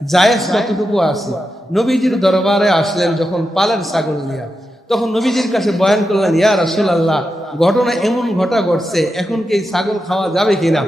জায়েজ যতটুকু আছে। নবীজির দরবারে আসলেন যখন পালের ছাগল নিয়ে তখন নবীজির কাছে বয়ান করলেন, ইয়া রাসুল আল্লাহ ঘটনা এমন ঘটা ঘটছে, এখন কি ছাগল খাওয়া যাবে কিনা?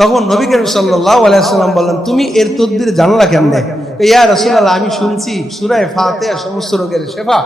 তখন নবী করিম সাল্লাহ আলাইসাল্লাম বললেন, তুমি এর তদবির জানলা কেমনে? ইয়া রাসূলুল্লাহ, আমি শুনছি সূরা ফাতিহা, সমস্ত রোগের শেফা।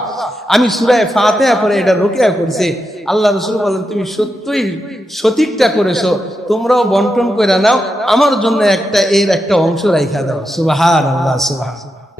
আমি সূরা ফাতিহা পরে এটা রোকেয়া করছি। আল্লাহ রসুল বলেন, তুমি সত্যই সঠিকটা করেছ। তোমরাও বন্টন করে নাও। আমার জন্য একটা এর একটা অংশ রাইখা দাও। সুবাহার আল্লাহ সুবাহ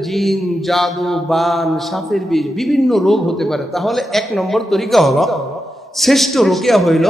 জিন, জাদু, বান, সাপের বিষ, বিভিন্ন রোগ হতে পারে। তাহলে এক নম্বর তরিকা হলো, শ্রেষ্ঠ রোকেয়া হইল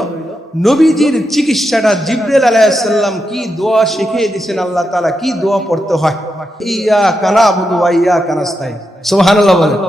নবীজির চিকিৎসাটা জিব্রাইল আলাইসাল্লাম কি দোয়া শিখিয়ে দিয়েছেন? আল্লাহ তালা কি দোয়া পড়তে হয়? ইয়া কানা আবুদু ইয়া কানাস্তাইন। সুবহানাল্লাহ বলেন।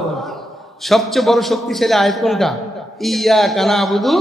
সবচেয়ে বড় শক্তিশালী আয়াত কোনটা? ইয়া কানা আবুদু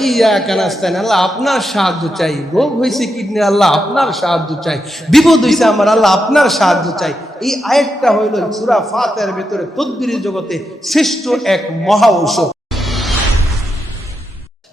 ইয়া কানাস্তাইন। আল্লাহ আপনার সাহায্য চাই। রোগ হয়েছে কিডনি, আল্লাহ আপনার সাহায্য চাই। বিপদ হয়েছে আমার, আল্লাহ আপনার সাহায্য চাই। এই আয়াতটা হইল সূরা ফাতিহার ভিতরে তদবিরের জগতে শ্রেষ্ঠ এক মহা ঔষধ।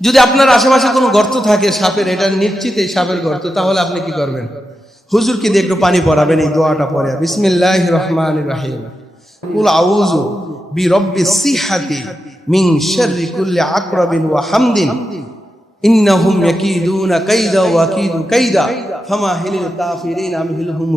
যদি আপনার আশেপাশে কোনো গর্ত থাকে সাপের, এটা নিশ্চিত এই সাপের গর্ত, তাহলে আপনি কি করবেন? হুজুরকে দিয়ে একটু পানি পরাবেন এই দোয়াটা পরে বিসমিল্লাহ রহমান রাহিম। কুল আউজ বি রব্বি সিহাতি মিং শাররি কুল্লি আকরাবিন ওয়া হামদিন। ইন্নাহুম কাইদা ওয়া কাইদা কাফিরিন আমহিলহুম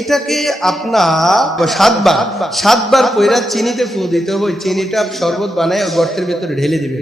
এটাকে আপনার সাতবার সাতবার কইরা চিনিতে ফু দিতে চিনিটা শরবত বানায় গর্তের ভেতরে ঢেলে দিবে।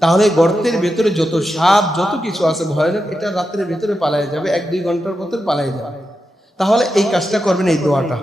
তাহলে গর্তের ভেতরে যত সাপ, যত কিছু আছে ভয়ানক, এটা রাত্রের ভেতরে পালায় যাবে, এক দুই ঘণ্টার ভেতর পালায় যাবে। তাহলে এই কাজটা করবেন, এই দোয়াটা।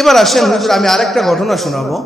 এবার আসেন, হুজুর, আমি আরেকটা ঘটনা শোনাবো।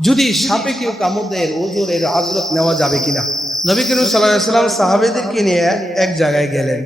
যদি সাপে কেউ কামড় দেয় ওজোর এর আজরত নেওয়া যাবে কিনা? নবী করিম সাল্লাম সাহাবেদেরকে নিয়ে এক জায়গায় গেলেন।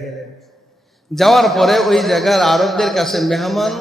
যাওয়ার পরে ওই জায়গার আরবদের কাছে মেহমান,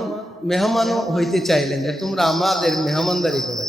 মেহমানও হইতে চাইলেন যে, তোমরা আমাদের মেহমানদারি করে।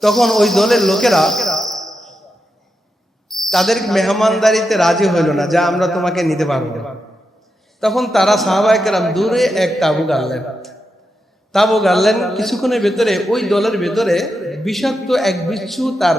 তখন ওই দলের লোকেরা তাদের মেহমানদারিতে রাজি হইল না, যা আমরা তোমাকে নিতে পারব না। তখন তারা সাহাবাহিকেরাম দূরে এক তাবু গাড়লেন। তাবু গাড়লেন কিছুক্ষণের ভেতরে, ওই দলের ভেতরে বিষাক্ত এক বিচ্ছু তার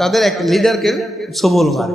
তাদের এক লিডারকে সবল মারে।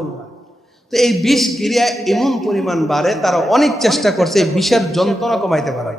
তো এই বিষ ক্রিয়া এমন পরিমাণ বাড়ে, তারা অনেক চেষ্টা করছে বিষের যন্ত্রণা কমাইতে পারে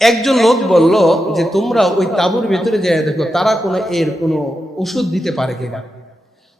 একজন লোক বলল যে, তোমরা ওই তাবুর ভেতরে যাই দেখো, তারা কোনো এর কোনো ওষুধ দিতে পারে কিনা?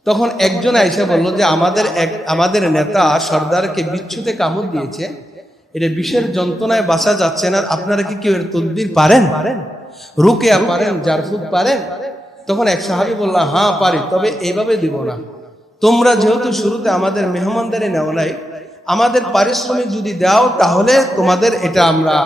তখন একজন আইসা বলল যে আমাদের এক, আমাদের নেতা সর্দারকে বিচ্ছুতে কামড় দিয়েছে। এটা বিষের যন্ত্রণায় বাঁচা যাচ্ছে না আপনারা কি কেউ এর তদবির পারেন? রুকেয়া পারেন জারফুদ পারেন? তখন এক সাহাবি বলল হ্যাঁ পারি, তবে এইভাবে দিব না। তোমরা যেহেতু শুরুতে আমাদের মেহমানদারি নেও নাই, আমাদের পারিশ্রমিক যদি দাও, তাহলে তোমাদের এটা আমরা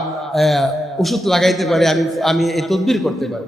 ওষুধ লাগাইতে পারি, আমি আমি এই তদবির করতে পারি।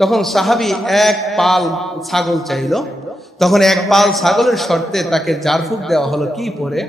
তখন সাহাবি এক পাল ছাগল চাইলো তখন এক পাল ছাগলের শর্তে তাকে জারফুক দেওয়া হলো। কি পরে?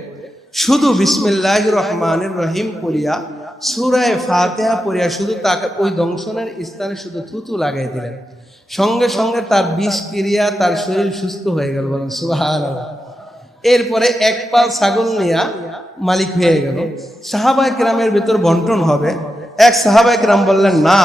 শুধু বিসমিল্লাহ রহমানের রহিম পড়িয়া, সুরায় ফাতেহা পড়িয়া শুধু তাকে ওই দংশনের স্থানে শুধু থুতু লাগাই দিলেন। সঙ্গে সঙ্গে তার বিষ ক্রিয়া, তার শরীর সুস্থ হয়ে গেল। বলেন সুবাহান এরপরে এক পাল ছাগল নিয়া মালিক হয়ে গেল। সাহাবাই গ্রামের ভেতর বন্টন হবে। এক সাহাবাই গ্রাম বললেন, না,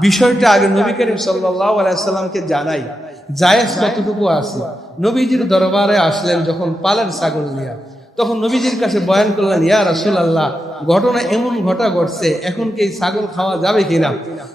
বিষয়টা আগে নবী করিম সাল্লাহ আলাইসাল্লামকে জানাই। জায়েজ যতটুকু আছে। নবীজির দরবারে আসলেন যখন পালের সাগর নিয়া তখন নবীজির কাছে বয়ান করলেন, ইয়া রাসুল আল্লাহ ঘটনা এমন ঘটা ঘটছে, এখন কি এই ছাগল খাওয়া যাবে কিনা?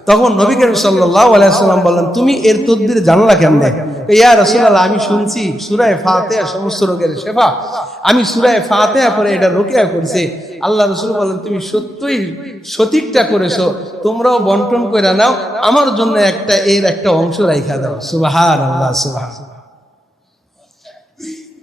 তখন নবী করিম সাল্লাহ আলাইসাল্লাম বললেন, তুমি এর তদবির জানলা কেমনে? ইয়া রাসূলুল্লাহ, আমি শুনছি সূরা ফাতিহা, সমস্ত রোগের শেফা। আমি সূরা ফাতিহা পরে এটা রোকেয়া করছি। আল্লাহ রসুল বলেন, তুমি সত্যই সঠিকটা করেছ। তোমরাও বন্টন করে নাও। আমার জন্য একটা এর একটা অংশ রাইখা দাও। সুবাহার আল্লাহ সুবাহ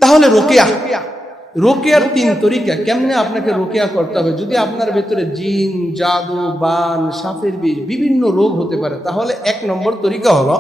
তাহলে রোকেয়া। রোকেয়ার তিন তরিকা। কেমনে আপনাকে রোকেয়া করতে হবে? যদি আপনার ভেতরে জিন, জাদু, বান, সাপের বিষ, বিভিন্ন রোগ হতে পারে, তাহলে এক নম্বর তরিকা হলো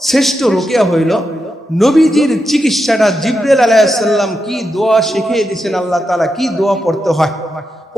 শ্রেষ্ঠ রোকেয়া হইল, নবীজির চিকিৎসাটা জিব্রাইল আলাইসাল্লাম কি দোয়া শিখিয়ে দিয়েছেন আল্লাহ তাআলা কি দোয়া পড়তে হয়?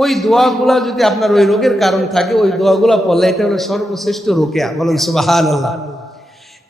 ওই দোয়াগুলা যদি আপনার ওই রোগের কারণ থাকে, ওই দোয়াগুলা পড়লে এটা হলো সর্বশ্রেষ্ঠ রোকেয়া। বলেন, সুবহানাল্লাহ।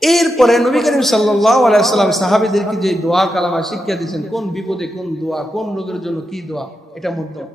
এরপরে নবী করিম সাল্লাম সাহাবীদেরকে যে দোয়া কালামা শিক্ষা দিয়েছেন, কোন বিপদে কোন দোয়া, কোন রোগের জন্য কি দোয়া, এটা মধ্যম।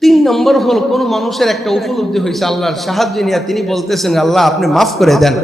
তিন নম্বর হল, কোন মানুষের একটা উপলব্ধি হয়েছে আল্লাহর সাহায্য নিয়ে। তিনি বলতেছেন, আল্লাহ, আপনি মাফ করে দেন।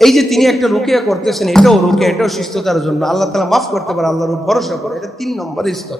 এই যে তিনি একটা রোকেয়া করতেছেন, এটাও রোকেয়া, এটাও সুস্থতার জন্য। আল্লাহ তালা মাফ করতে পারে, আল্লাহর ভরসা করে। এটা তিন নম্বর স্তর।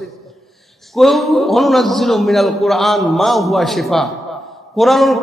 কেউ মিনাল কোরআন, মা হুয়া শেফা।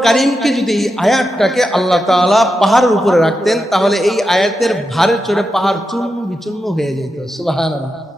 কারিমকে যদি এই আয়াতটাকে আল্লাহ তাআলা পাহাড়ের উপরে রাখতেন, তাহলে এই আয়াতের ভারে চড়ে পাহাড় চূর্ণ বিচূর্ণ হয়ে যেত। সুবহানাল্লাহ।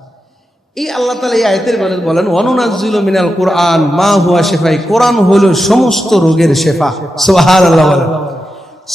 এই আল্লাহ তালা এই আয়াতের বেলা বলেন অনুনাজিল মিনাল কোরআন, মা হুয়া শেফাই। কোরআন হলো সমস্ত রোগের শেফা। সুবহানাল্লাহ বলেন।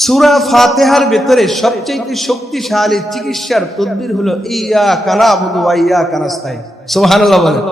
সূরা ফাতিহার ভেতরে সবচেয়ে শক্তিশালী চিকিৎসার তদবির হলো ইয়া কানা ওয়া ইয়া কানাস্তাই সুবহানাল্লাহ বলেন।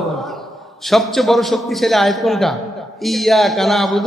সবচেয়ে বড় শক্তিশালী আয়াত কোনটা? ইয়া কানা ও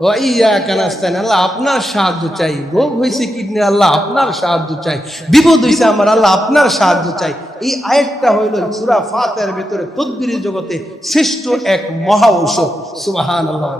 আল্লাহ আপনার সাহায্য চাই। রোগ হয়েছে কিডনি আল্লাহ আপনার সাহায্য চাই। বিপদ হয়েছে আমার, আল্লাহ আপনার সাহায্য চাই। এই আয়াতটা হইল সূরা ফাতিহার ভিতরে তদবির জগতে শ্রেষ্ঠ এক মহা ঔষধ। সুবহানাল্লাহ।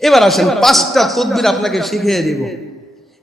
এবার আসেন, পাঁচটা তদবির আপনাকে শিখিয়ে দিব।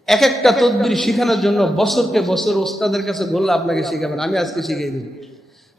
এক একটা তদবির শেখানোর জন্য বছরকে বছর ওস্তাদের কাছে বললে আপনাকে শিখাবেন। আমি আজকে শিখিয়ে দিব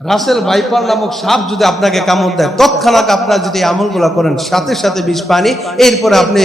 রাসেল ভাইপার নামক সাপ যদি আপনাকে কামড় দেয়, তৎক্ষণাৎ আপনার যদি আমলগুলো করেন, সাথে সাথে বিষ, পানি, এরপরে আপনি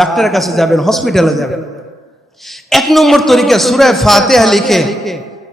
ডাক্তারের কাছে যাবেন, হসপিটালে যাবেন। এক নম্বর তরিকা সুরায় ফাতেহা লিখে,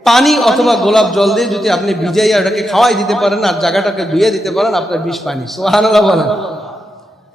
পানি অথবা গোলাপ জল দিয়ে যদি আপনি ভিজাইয়া ওটাকে খাওয়াই দিতে পারেন আর জায়গাটাকে ধুয়ে দিতে পারেন, আপনার বিষ, পানি। সোহানাল্লাহ বলেন।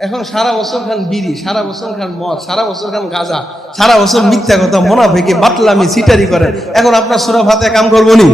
এখন সারা বছর খান বিড়ি, সারা বছর খান মদ, সারা বছর খান গাঁজা, সারা বছর মিথ্যা কথা মনা ভেঙে বাতলামি সিটারি করেন। এখন আপনার সুরা ফাতে কাম করব নি?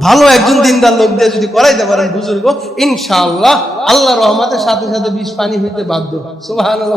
ভালো একজন দিনদার লোক দিয়ে যদি করাইতে পারেন বুজুর্গ, ইনশাআল্লাহ আল্লাহ রহমাতের সাথে সাথে বিষ পানি হইতে বাধ্য।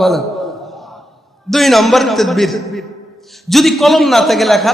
বলেন। দুই নম্বর যদি কলম না থাকে লেখা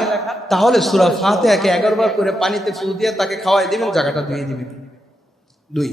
তাহলে সুরা ফাতেহাকে এগারো বার করে পানিতে ফু দিয়ে তাকে খাওয়াই দিবেন, জায়গাটা ধুয়ে দিবেন। দুই।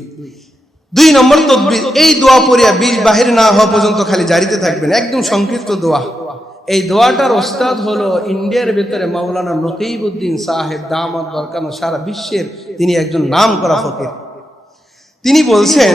দুই নম্বর তদবির, এই দোয়া পড়িয়া বীজ বাহির না হওয়া পর্যন্ত খালি জারিতে থাকবেন, একদম সংক্ষিপ্ত দোয়া। এই দোয়াটার ওস্তাদ হলো ইন্ডিয়ার ভেতরে মাওলানা নকিবুদ্দিন সাহেব দামাত বরকানো সারা বিশ্বের তিনি একজন নাম করা ফকির। তিনি বলছেন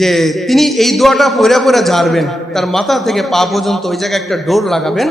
যে তিনি এই দোয়াটা পড়ে পড়ে ঝাড়বেন, তার মাথা থেকে পা পর্যন্ত ওই জায়গায় একটা ডোর লাগাবেন,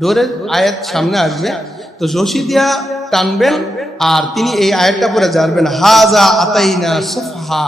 ডোরের আয়াত সামনে আসবে, তো রশি দিয়া টানবেন আর তিনি এই আয়াতটা পরে ঝাড়বেন, হাজা আতাইনা সফহা,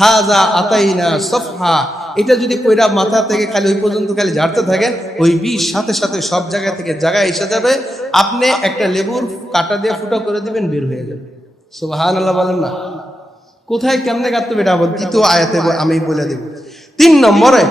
হাজা আতাইনা সফহা এটা যদি কইরা মাথা থেকে খালি ওই পর্যন্ত খালি ঝাড়তে থাকেন ওই বিষ সাথে সাথে সব জায়গা থেকে জায়গায় এসে যাবে, আপনি একটা লেবুর কাটা দিয়ে ফুটো করে দিবেন, বের হয়ে যাবে। সুবাহান আল্লাহ বলেন না। কোথায় কেমনে কাটতে হবে এটা আবার দ্বিতীয় আয়াতে আমি বলে দেব। তিন নম্বরে,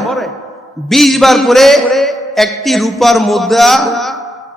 বিশ বার করে একটি রূপার মুদ্রা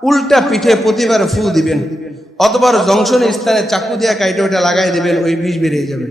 উল্টা পিঠে প্রতিবার ফু দিবেন, অথবা জংশন স্থানে চাকু দিয়া কাইটে ওটা লাগাই দেবেন, ওই বিষ বেরিয়ে যাবে।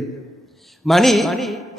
মানে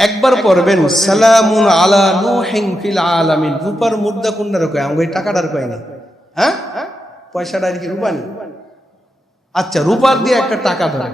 একবার পড়বেন, সালামুন আলা নূহিন ফিল আলামিন। রূপার মুদ্রা কোনটা রকম আমি ওই টাকাটার কয় না। হ্যাঁ? পয়সাটা আর কি রূপা নেই আচ্ছা রূপার দিয়ে একটা টাকা ধরে।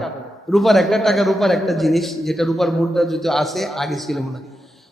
রূপার একটা টাকা, রূপার একটা জিনিস যেটা রূপার মুদ্রা যদি আসে, আগে ছিল মনে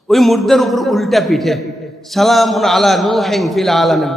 ওই মুদ্রার উপর উল্টা পিঠে, সালামুন আলা নূহিন ফিল আলামিন।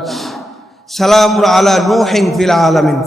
সালামুন আলা নূহিন ফিল আলামিন।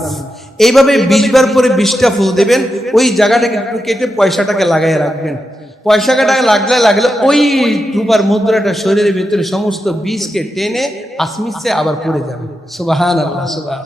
এইভাবে বিশ বার পরে বিশটা ফুল দেবেন, ওই জায়গাটাকে একটু কেটে পয়সাটাকে লাগাই রাখবেন। পয়সাটা লাগলে লাগলে ওই রূপার মুদ্রাটা শরীরের ভিতরে সমস্ত বীজকে টেনে আসমিসে আবার পড়ে যাবে। সুবাহান আল্লাহ সুবাহ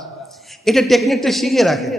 এটা টেকনিকটা শিখে রাখে।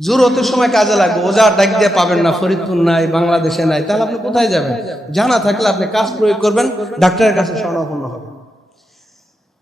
জোর হতে সময় কাজে লাগবে। ওজা ডাক দিয়ে পাবেন না, ফরিদপুর নাই, বাংলাদেশে নাই। তাহলে আপনি কোথায় যাবেন? জানা থাকলে আপনি কাজ প্রয়োগ করবেন, ডাক্তারের কাছে স্বর্ণাপন্ন হবে।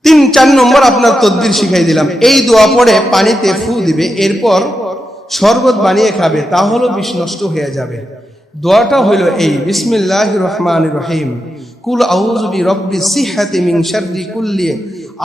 তিন, চার নম্বর আপনার তদবির শিখাই দিলাম। এই দোয়া পরে পানিতে ফু দিবে, এরপর শরবত বানিয়ে খাবে তাহলে বিষ নষ্ট হয়ে যাবে। দোয়াটা হইল এই বিসমিল্লাহ রহমান রহিম। কুল আউযু বি রব্বি সিহহাতি মিন শাররি কুল্লি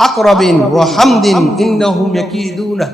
আকরাবিন ওয়া হামদিন ইন্নাহুম ইয়াকিদুনা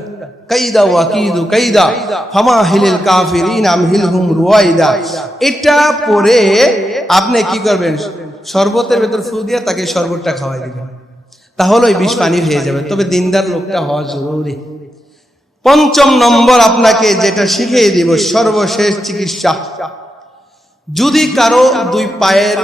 কাইদা ওয়া কিদু কাইদা। ফামাহিলিল কাফিরিন আমহিলহুম রুয়াইদা। এটা পরে আপনি কি করবেন? শরবতের ভেতর ফু দিয়ে তাকে শরবতটা খাওয়াই দিবেন। তাহলে ওই বিষ পানি হয়ে যাবে। তবে দিনদার লোকটা হওয়া জরুরি। পঞ্চম নম্বর আপনাকে যেটা শিখিয়ে দিব, সর্বশেষ চিকিৎসা। যদি কারও দুই পায়ের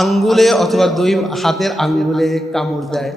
আঙ্গুলে অথবা দুই হাতের আঙ্গুলে কামড় দেয়,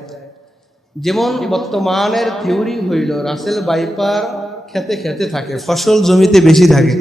যেমন বর্তমানের থিওরি হইল, রাসেল বাইপার খেতে খেতে থাকে, ফসল জমিতে বেশি থাকে।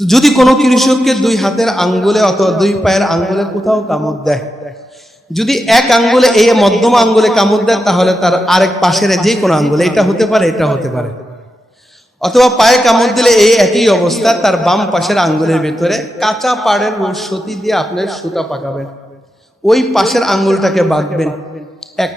যদি কোনো কৃষককে দুই হাতের আঙ্গুলে অথবা দুই পায়ের আঙ্গুলে কোথাও কামড় দেয়, যদি এক আঙ্গুলে এই মধ্যম আঙ্গুলে কামড় দেয়, তাহলে তার আরেক পাশের যে কোনো আঙ্গুলে, এটা হতে পারে, এটা হতে পারে। অথবা পায়ে কামড় দিলে এই একই অবস্থা, তার বাম পাশের আঙ্গুলের ভিতরে কাঁচা পাড়ের সতী দিয়ে আপনার সুতা পাকাবেন। ওই পাশের আঙ্গুলটাকে বাঁধবেন। এক,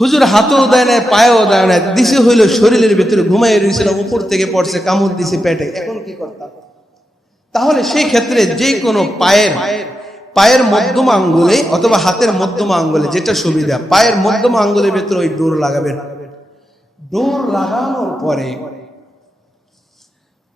হুজুর হাতেও দেয় না পায়েও দেয় না দিছে হইল শরীরের ভিতরে ঘুমাই রয়েছিল, উপর থেকে পড়ছে, কামড় দিছে পেটে। এখন কি করতাম? তাহলে সেই ক্ষেত্রে যে কোনো পায়ের পায়ের মধ্যম আঙ্গুলে অথবা হাতের মধ্যম আঙ্গুলে যেটা সুবিধা, পায়ের মধ্যম আঙ্গুলের ভেতরে ওই ডোর লাগাবেন। ডোর লাগানোর পরে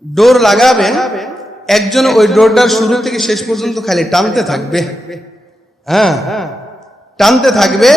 ডোর লাগাবেন একজন ওই ডোরটার শুরু থেকে শেষ পর্যন্ত খালি টানতে থাকবে। হ্যাঁ টানতে থাকবে,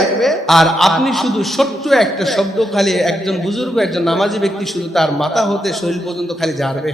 আর আপনি শুধু ছোট্ট একটা শব্দ খালি একজন বুজুর্গ, একজন নামাজি ব্যক্তি শুধু তার মাথা হতে শরীর পর্যন্ত খালি জানবে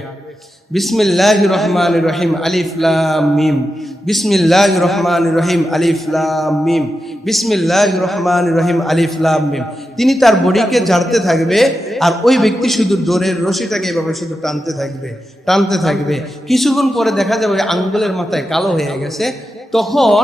বিসমিল্লাহ রহমান রহিম আলিফলাম মিম। বিসমিল্লাহ রহমান রহিম আলিফলাম মিম। বিসমিল্লাহ রহমান রহিম আলিফলাম মিম। তিনি তার বডিকে ঝাড়তে থাকবে আর ওই ব্যক্তি শুধু জোরের রশিটাকে এভাবে শুধু টানতে থাকবে টানতে থাকবে। কিছুক্ষণ পরে দেখা যাবে আঙ্গুলের মাথায় কালো হয়ে গেছে। তখন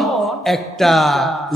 একটা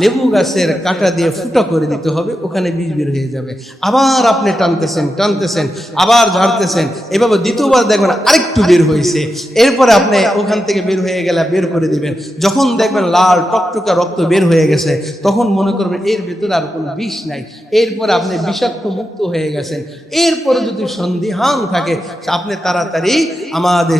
লেবু গাছের কাঁটা দিয়ে ফুটো করে দিতে হবে, ওখানে বীজ বের হয়ে যাবে। আবার আপনি টানতেছেন টানতেছেন, আবার ঝাড়তেছেন। এভাবে দ্বিতীয়বার দেখবেন আরেকটু বের হয়েছে। এরপরে আপনি ওখান থেকে বের হয়ে গেলে বের করে দিবেন। যখন দেখবেন লাল টকটকা রক্ত বের হয়ে গেছে, তখন মনে করবেন এর ভেতরে আর কোনো বিষ নাই। এরপরে আপনি বিষাক্ত মুক্ত হয়ে গেছেন। এরপরে যদি সন্দিহান থাকে, আপনি তাড়াতাড়ি আমাদের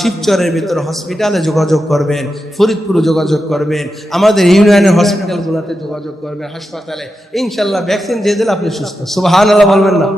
শিবচরের ভেতরে হসপিটালে যোগাযোগ করবেন, ফরিদপুরে যোগাযোগ করবেন। আমাদের ইউনিয়নের হসপিটালগুলোতে যোগাযোগ করবেন হাসপাতালে। ইনশাল্লাহ ভ্যাকসিন দিয়ে দিলে আপনি সুস্থ। সুবাহান আল্লাহ বলবেন না।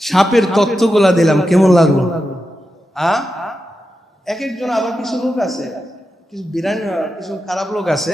সাপের তথ্যগুলা দিলাম কেমন লাগল? আ? এক একজন আবার কিছু লোক আছে কিছু বিরানি কিছু খারাপ লোক আছে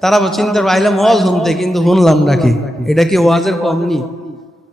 তারা চিন্তা আইলাম ওয়াজ শুনতে কিন্তু শুনলাম নাকি? এটা কি ওয়াজের কম নি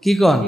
কি কন?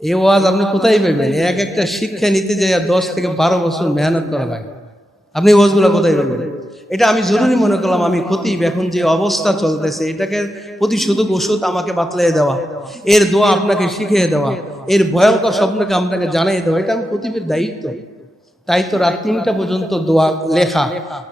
এই ওয়াজ আপনি কোথায় পাবেন? এক একটা শিক্ষা নিতে যাই দশ থেকে বারো বছর মেহনত করা লাগে। আপনি ওয়াজগুলো কোথায় পাবেন? এটা আমি জরুরি মনে করলাম, আমি খতিব, এখন যে অবস্থা চলতেছে, এটাকে প্রতিষেধক ওষুধ আমাকে বাতলাই দেওয়া, এর দোয়া আপনাকে শিখিয়ে দেওয়া, এর ভয়ঙ্কর স্বপ্নকে আপনাকে জানিয়ে দেওয়া, এটা আমি খতিবের দায়িত্ব। তাই তো রাত তিনটা পর্যন্ত দোয়া লেখা,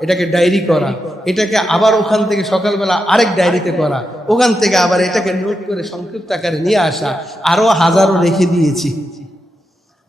এটাকে ডায়েরি করা, এটাকে আবার ওখান থেকে সকালবেলা আরেক ডায়েরিতে করা, ওখান থেকে আবার এটাকে নোট করে সংক্ষিপ্ত আকারে নিয়ে আসা আরও হাজারো রেখে দিয়েছি।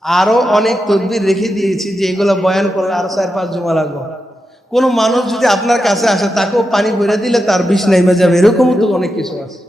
আরও অনেক তদবির রেখে দিয়েছি যে এগুলো বয়ান করলে আরও চার পাঁচ জমা লাগবে। কোন মানুষ যদি আপনার কাছে আসে, তাকেও পানি ভরে দিলে তার বিষ নেমে যাবে। এরকমও তো অনেক কিছু আছে।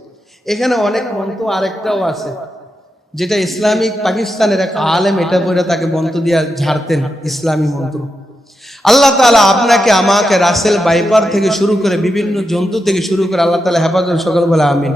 এখানে অনেক মন্ত্র আরেকটাও আছে, যেটা ইসলামিক পাকিস্তানের এক আলেম এটা বলে তাকে মন্ত্র দিয়া ঝাড়তেন, ইসলামী মন্ত্র। আল্লাহ তাআলা আপনাকে, আমাকে, রাসেল বাইপার থেকে শুরু করে বিভিন্ন জন্তু থেকে শুরু করে আল্লাহ তাআলা হেফাজত সকল বলে আমিন।